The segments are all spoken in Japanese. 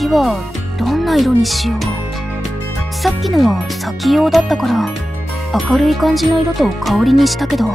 次はどんな色にしよう。さっきのは先用だったから明るい感じの色と香りにしたけど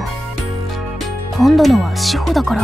今度のは志保だから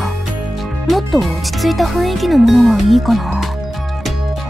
もっと落ち着いた雰囲気のものがいいかな。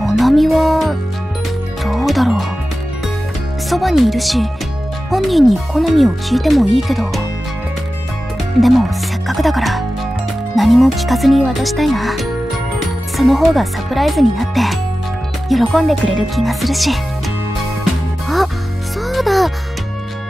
お波はどうだろう。そばにいるし本人に好みを聞いてもいいけど。でもせっかくだから何も聞かずに渡したいな。その方がサプライズになって。喜んでくれる気がするし。あそうだ。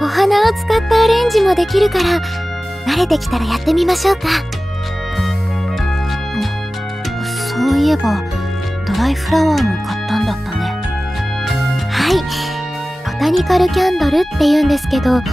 お花を使ったアレンジもできるから慣れてきたらやってみましょうか。そういえばドライフラワーも買ったんだったね。はい。ボタニカルキャンドルって言うんですけどこ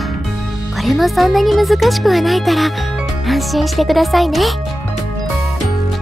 れもそんなに難しくはないから安心してくださいね。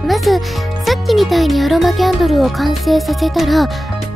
まずさっきみたいにアロマキャンドルを完成させたら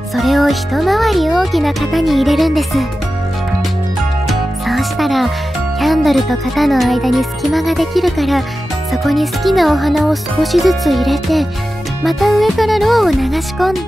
それを一回り大きな型に入れるんです。そうしたらキャンドルと型の間に隙間ができるからそこに好きなお花を少しずつ入れてまた上からろうを流し込んで。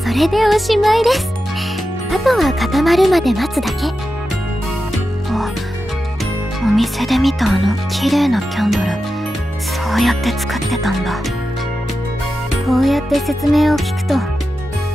それでおしまいです。あとは固まるまで待つだけ。あお店で見たあの綺麗なキャンドル。うやって作ってたんだ？こうやって説明を聞くと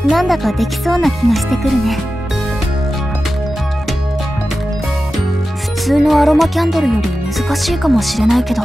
なんだかできそうな気がしてくるね。普通のアロマキャンドルより難しいかもしれないけど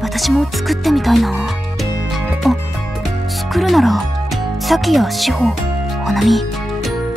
私も作ってみたいな。あ作るならサキや志保ほなみ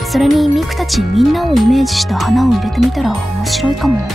それにミクたちみんなをイメージした花を入れてみたら面白いかも。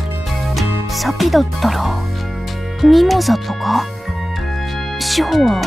サキだったらミモザとか？志保は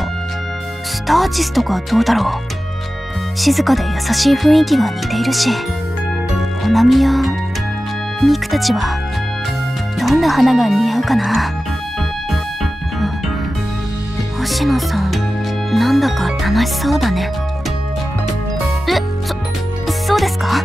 スターチスとかどうだろう？静かで優しい雰囲気が似ているしほなみやミクたちはどんな花が似合うかな？星野さんなんだか楽しそうだね。えそそうですか？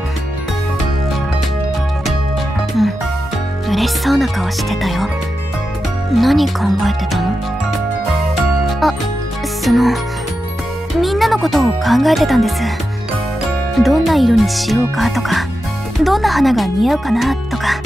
うん。嬉しそうな顔してたよ。何考えてたの？あそのみんなのことを考えてたんです。どんな色にしようかとかどんな花が似合うかなとか。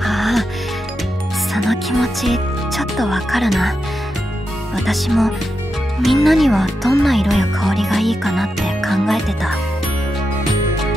ああその気持ちちょっとわかるな。私もみんなにはどんな色や香りがいいかなって考えてた。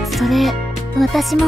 それ私も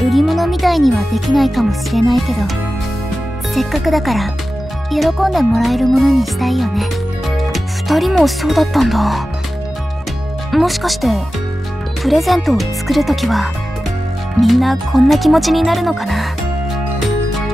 売り物みたいにはできないかもしれないけど。せっかくだから喜んでもらえるものにしたいよね。2人もそうだったんだ。もしかしてプレゼントを作るときはみんなこんな気持ちになるのかな？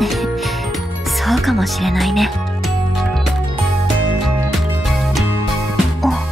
そうかもしれないね。あ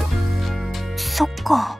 そっか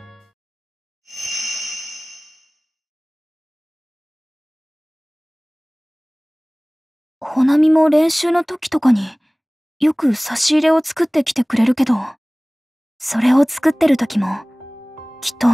みも練習の時とかによく差し入れを作ってきてくれるけどそれを作ってる時もきっと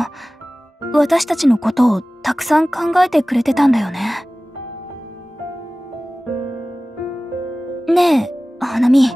私たちのことをたくさん考えてくれてたんだよね。ねえ花見。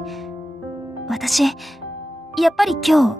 私やっぱり今日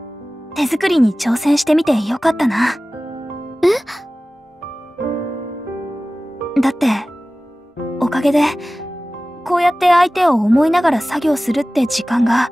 手作りに挑戦してみてよかったな。え？だっておかげでこうやって相手を思いながら作業するって時間が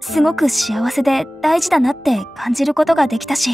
すごく幸せで大事だなって感じることができたし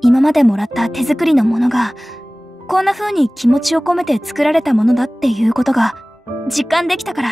今までもらった手作りのものがこんな風に気持ちを込めて作られたものだっていうことが実感できたから。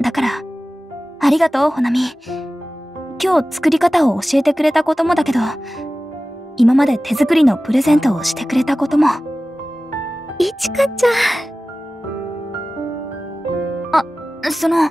だからありがとうほなみ。今日作り方を教えてくれたこともだけど今まで手作りのプレゼントをしてくれたことも。いちかちゃん。その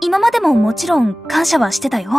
今までももちろん感謝はしてたよ。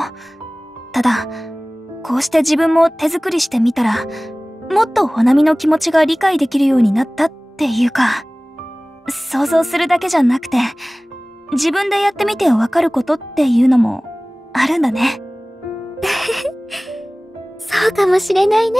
ただこうして自分も手作りしてみたらもっとほなみの気持ちが理解できるようになったっていうか想像するだけじゃなくて自分でやってみてわかることっていうのもあるんだね。そうかもしれないね。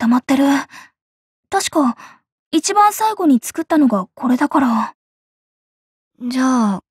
ろうが固まってる。確か、一番最後に作ったのがこれだから。じゃあ、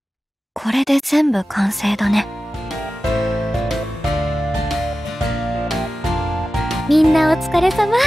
これで全部完成だね。みんなお疲れ様。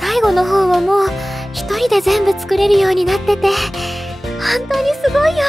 最後の方はもう一人で全部作れるようになってて、本当にすごいよ。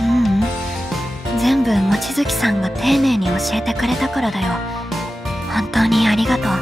ううん。全部望月さんが丁寧に教えてくれたからだよ。本当にありがとう。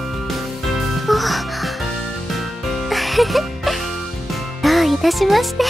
どういたしまして。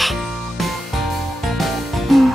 うん。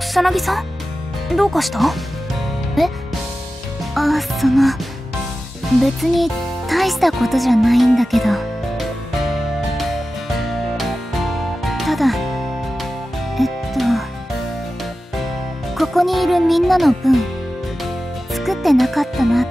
草薙さん？どうかした？え？あ、その、別に大したことじゃないんだけど。ただ、えっと、ここにいるみんなの分、作ってなかったなって。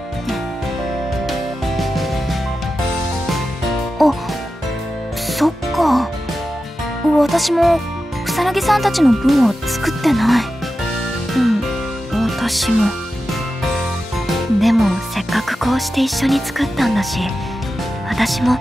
あ、そっか。私も草薙さんたちの分は作ってない。うん、私も。でもせっかくこうして一緒に作ったんだし私も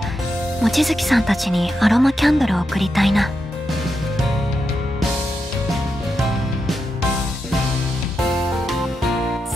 望月さんたちにアロマキャンドルを送りたいな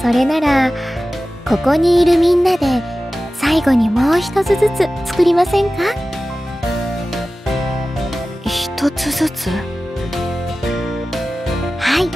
それならここにいるみんなで最後にもう一つずつ作りませんか？一つずつ？はい。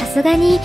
さすがに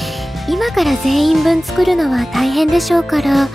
今から全員分作るのは大変でしょうから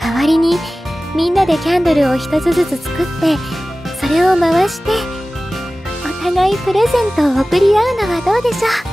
代わりにみんなでキャンドルを一つずつ作ってそれを回してお互いプレゼントを贈り合うのはどうでしょう？あ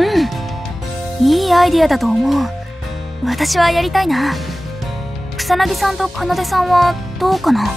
うん。いいアイディアだと思う。私はやりたいな。草薙さんと奏さんはどうかな？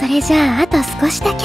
それじゃああと少しだけ。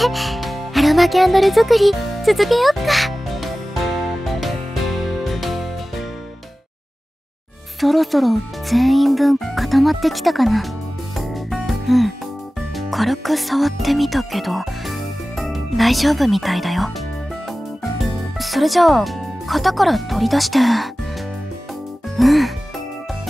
アロマキャンドル作り続けよっか。そろそろ全員分固まってきたかな。うん。軽く触ってみたけど大丈夫みたいだよ。それじゃあ型から取り出して。うん。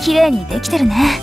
綺麗にできてるね。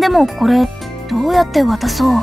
でもこれどうやって渡そう。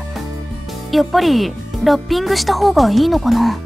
やっぱりラッピングした方がいいのかな。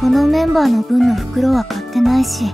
このメンバーの分の袋は買ってないし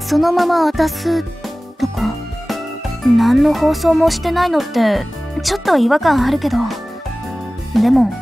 そのまま渡すとか。何の放送もしてないのってちょっと違和感あるけど。でも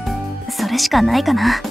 それしかないかな。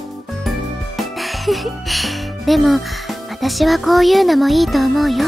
でも私はこういうのもいいと思うよ。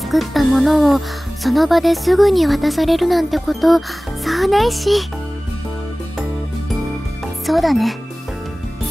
作ったものをその場ですぐに渡されるなんてことそうないし。そうだね。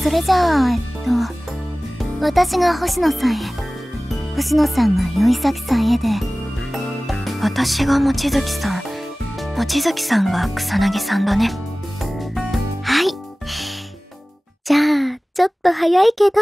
それじゃあえっと私が星野さんへ星野さんが宵崎さんへで。私が望月さん望月さんが草薙さんだね早いけど。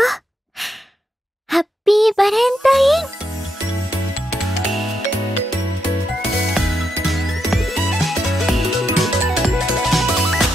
ハッピーバレンタイン。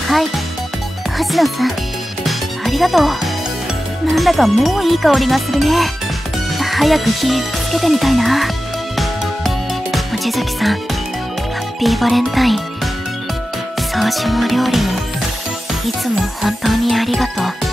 はい。星野さん。ありがとう。なんだかもういい香りがするね。早く火つけてみたいな。望月さん。ハッピーバレンタイン。掃除も料理もいつも本当にありがとう。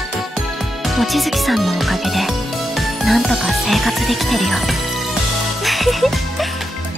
望月さんのおかげでなんとか生活できてるよ。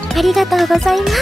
ありがとうございます。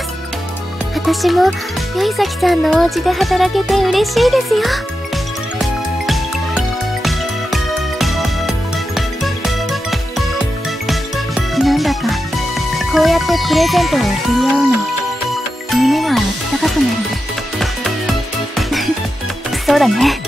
私も宵崎さんのお家で働けて嬉しいですよ。なんだかこうやってプレゼントを贈り合うの胸があったかくなる。そうだね。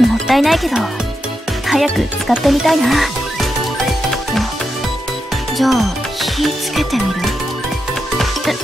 もったいないけど早く使ってみたいな。じゃあ火つけてみる？え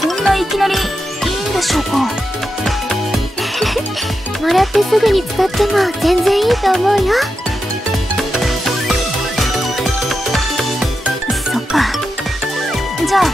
そんないきなりでしょうか？もらってすぐに使っても全然いいと思うよ。そっか。じゃあ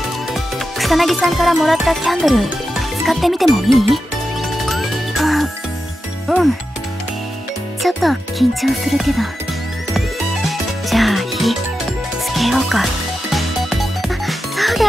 草薙さんからもらったキャンドル使ってみてもいい？あううん。ちょっと緊張するけど。じゃあ火つけようか。あそうだ。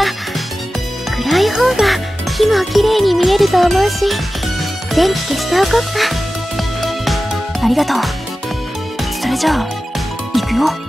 暗い方が火も綺麗に見えると思うし電気消しておこっか。ありがとう。それじゃあ行くよ。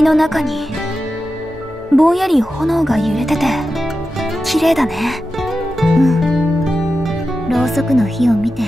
闇の中にぼんやり炎が揺れてて綺麗だね。うん。ろうそくの火を見て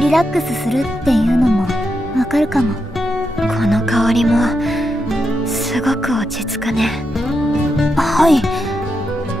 リラックスするっていうのもわかるかも。この香りもすごく落ち着くね。はい。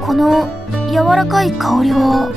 この柔らかい香りは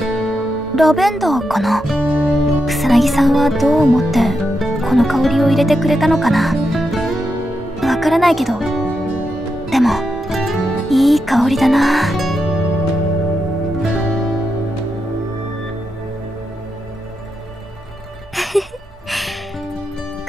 ラベンダーかな？草薙さんはどう思ってこの香りを入れてくれたのかな？わからないけど。いい香りだな。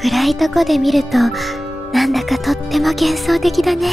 暗いとこで見るとなんだかとっても幻想的だね。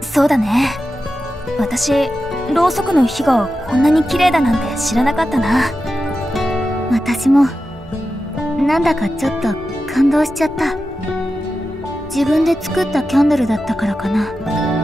そうだね。私ろうそくの火がこんなに綺麗だなんて知らなかったな。私もなんだかちょっと感動しちゃった。自分で作ったキャンドルだったからかな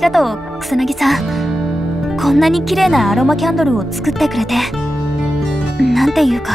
りがとう草薙さん。こんなに綺麗なアロマキャンドルを作ってくれて。なんていうか。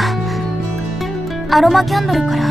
アロマキャンドルから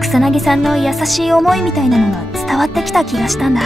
草薙さんの優しい思いみたいなのが伝わってきた気がしたんだ。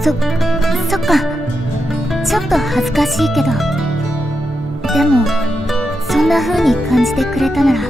そそっか。ちょっと恥ずかしいけど。でもそんな風に感じてくれたなら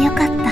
よかった。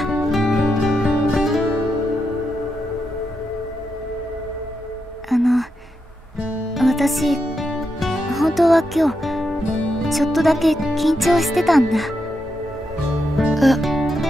本当は今日ちょっとだけ緊張してたんだ。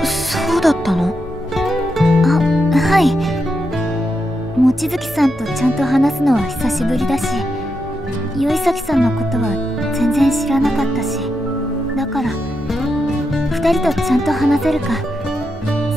そうだったの？あはい。望月さんとちゃんと話すのは久しぶりだし結崎さんのことは全然知らなかったしだから2人とちゃんと話せるか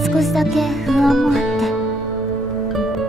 少しだけ不安もあっ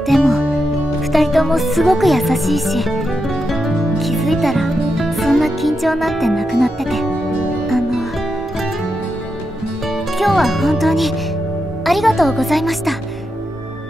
て。でも2人ともすごく優しいし気づいたらそんな緊張なんてなくなってて。あの今日は本当にありがとうございました。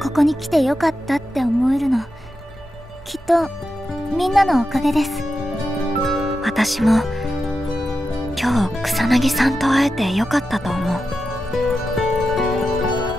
ここに来てよかったって思えるの。きっとみんなのおかげです。私も今日草薙さんと会えてよかったと思う。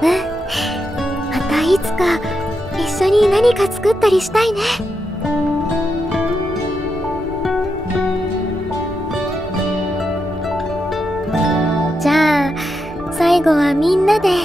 うんまたいつか一緒に何か作ったりしたいね。最後はみんなでろ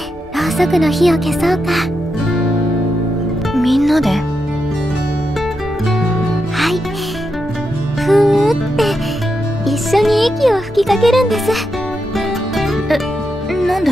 うそくの火を消そうか。みんなで？はい。ふーって一緒に息を吹きかけるんです。なんで？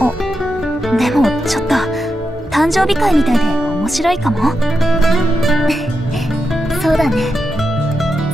あでもちょっと誕生日会みたいで面白いかも？そうだね。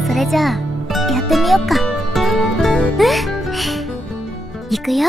それじゃあやってみよっか。いくよ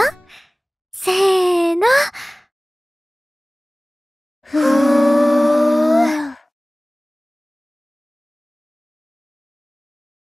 せー